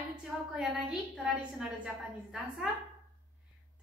I'm Chihoko Yanagi, traditional Japanese dancer.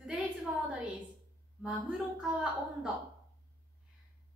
Today's word is Mamurokawa Ondo.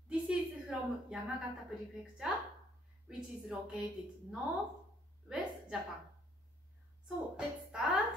This is from Yamagata Prefecture, which is located north west Japan. So let's start.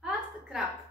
First clap.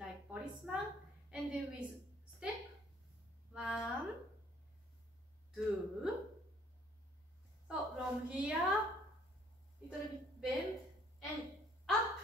Like policeman and then with step. One two. So from here little bit bend and up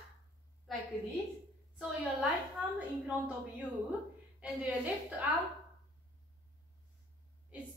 like this. So your right arm in front of you and your left arm is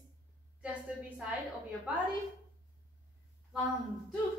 just beside of your body. One two.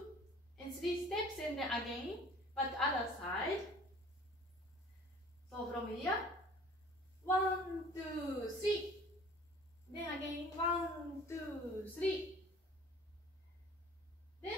And three steps and then again but other side so from here one two three. Then again one two three. Then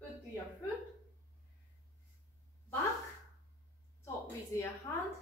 put your foot back. So with your hand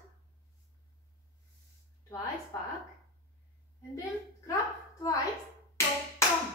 twice back. And then clap twice top jump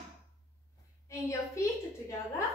and your feet together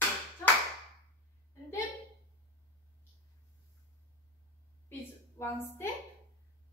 top and then with one step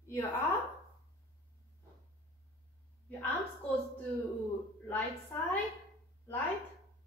your arm your arms goes to right side right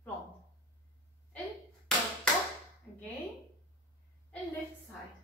front. And top, top again and left side.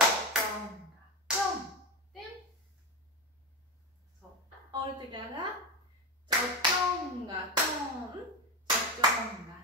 Jump down jump then so all together. Jump down jump jump down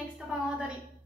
next camaraderie.